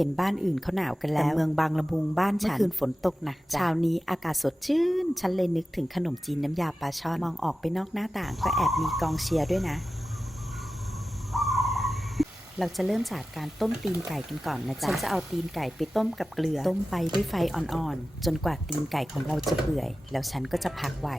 เห็นบ้านอื่นเขาหนาวกันแล้วเมืองบางละมุงบ้านฉันเมื่อคืนฝนตกหนักเช้านี้อากาศสดชื่น ฉันเลยนึกถึงขนมจีนน้ำยาปลาช่อน มองออกไปนอกหน้าต่างก็แอบมีกองเชียร์ด้วยนะ เราจะเริ่มจากการต้มตีนไก่กันก่อนนะจ๊ะฉันจะเอาตีนไก่ไปต้มกับเกลือ ต้มไปด้วยไฟอ่อนๆ จนกว่าตีนไก่ของเราจะเปื่อย แล้วฉันก็จะพักไว้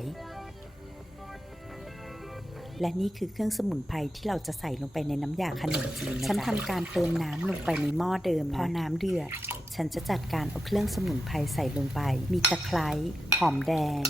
และนี่คือเครื่องสมุนไพรที่เราจะใส่ลงไปในน้ำยาขนมจีนนะจ๊ะฉันทำการเติมน้ำลงไปในหม้อเดิมนะพอน้ำเดือด ฉันจะจัดการเอาเครื่องสมุนไพรใส่ลงไป มีตะไคร้หอมแดง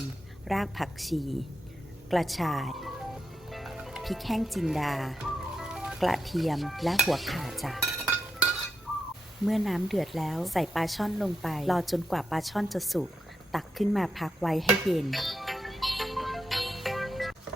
รากผักชี กระชายพริกแห้งจินดา กระเทียมและหัวข่าจ้ะเมื่อน้ำเดือดแล้วใส่ปลาช่อนลงไป รอจนกว่าปลาช่อนจะสุก ตักขึ้นมาพักไว้ให้เย็น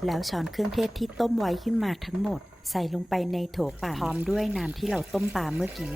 แล้วช้อนเครื่องเทศที่ต้มไว้ขึ้นมาทั้งหมด ใส่ลงไปในโถปั่นพร้อมด้วยน้ำที่เราต้มปลาเมื่อกี้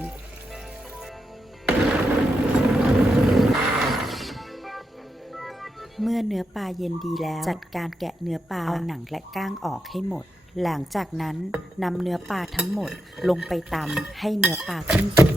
เมื่อเนื้อปลาเย็นดีแล้ว จัดการแกะเนื้อปลาเอาหนังและก้างออกให้หมด หลังจากนั้นนำเนื้อปลาทั้งหมดลงไปตำให้เนื้อปลาขึ้นฟู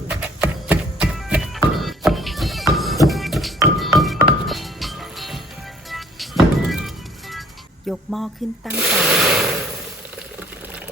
ยกหม้อขึ้นตั้งไฟ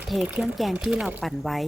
เทเครื่องแกงที่เราปั่นไว้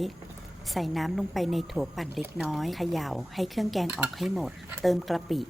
ใส่น้ำลงไปในโถปั่นเล็กน้อยเขย่าให้เครื่องแกงออกให้หมด เติมกระปิ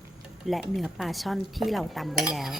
และเนื้อปลาช่อนที่เราตำไว้แล้ว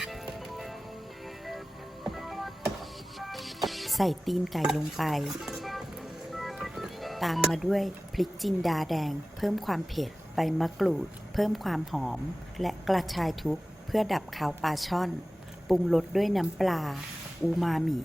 ใส่ตีนไก่ลงไป ตามมาด้วยพริกจินดาแดง เพิ่มความเผ็ดใบมะกรูด เพิ่มความหอม และกระชายทุบเพื่อดับคาวปลาช่อน ปรุงรสด้วยน้ำปลา อูมามิ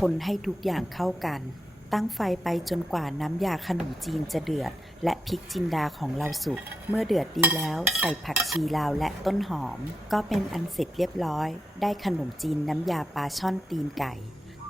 คนให้ทุกอย่างเข้ากัน ตั้งไฟไปจนกว่าน้ำยาขนมจีนจะเดือด และพริกจินดาของเราสุก เมื่อเดือดดีแล้วใส่ผักชีลาวและต้นหอม ก็เป็นอันเสร็จเรียบร้อย ได้ขนมจีนน้ำยาปลาช่อนตีนไก่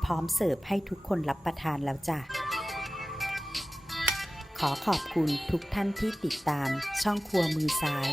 พร้อมเสิร์ฟให้ทุกคนรับประทานแล้วจ้ะขอขอบคุณทุกท่านที่ติดตามช่องครัวมือซ้าย